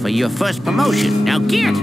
for your first promotion. Now get!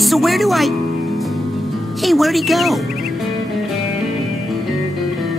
So where do I... Hey, where'd he go?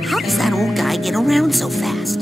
How does that old guy get around so fast?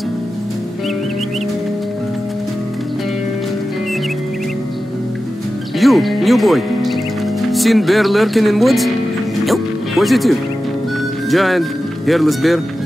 You, new boy. Seen bear lurking in woods? Nope. Positive. Giant, hairless bear.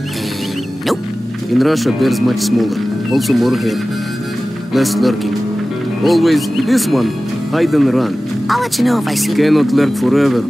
In Russia, bears much smaller. Also more hair. Less lurking. Always this one, hide and run. I'll let you know if I see... Cannot lurk forever.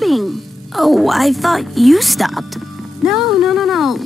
Stopping? Oh, I thought you stopped. No, no, no, no.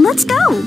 Let's go.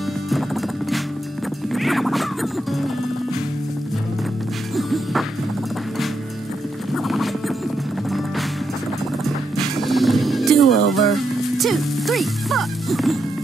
Do over. Two, three, four.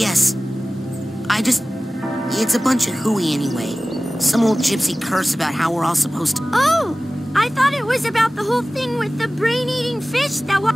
Yes. I just... It's a bunch of hooey anyway. Some old gypsy curse about how we're all supposed to... Oh, I thought it was about the whole thing with the brain-eating fish that was...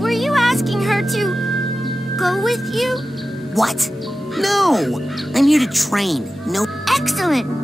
Were you asking her to go with you? What? No! I'm here to train. No... Excellent.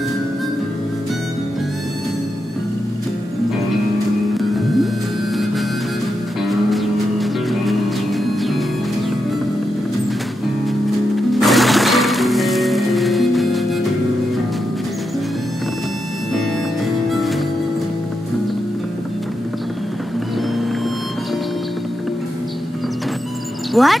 What?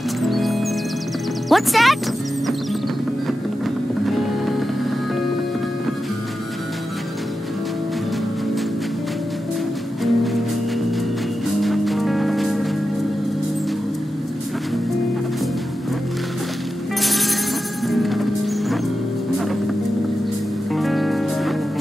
What's that?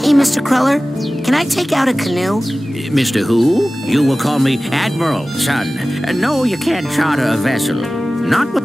Hey, Mr. Cruller, can I take out a canoe? Mr. Who? You will call me Admiral, son. No, you can't charter a vessel. Not with...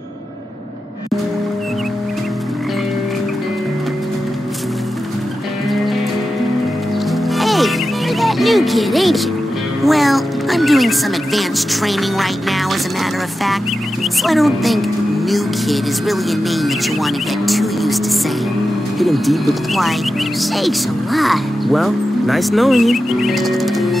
new kid, ain't you? Well, I'm doing some advanced training right now, as a matter of fact, so I don't think new kid is really a name that you want to get too used to saying. Hit him deep with... Why, Sakes alive. Well, nice knowing you.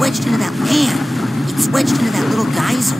Wedged into that man. It's wedged into that little geyser.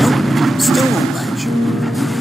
Nope, still won't budge.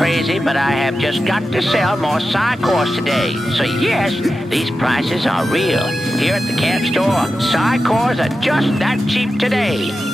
Crazy, but I have just got to sell more PSI Cores today. So yes, these prices are real. Here at the camp store, PSI Cores are just that cheap today.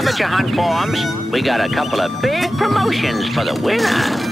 Scavenger hunt forms. We got a couple of big promotions for the winner.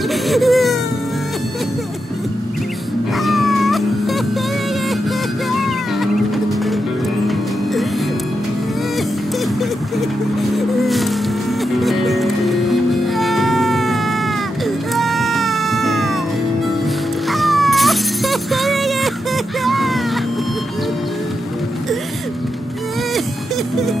Ha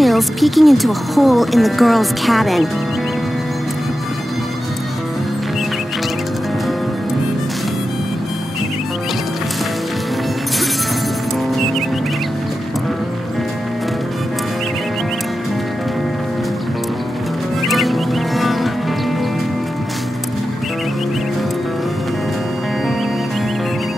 Nils peeking into a hole in the girls' cabin.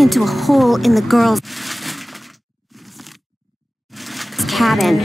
Peeking into a hole in the girl's cabin.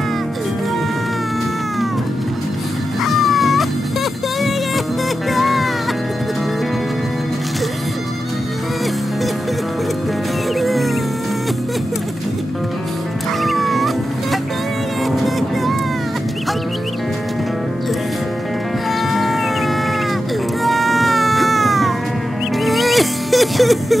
으아!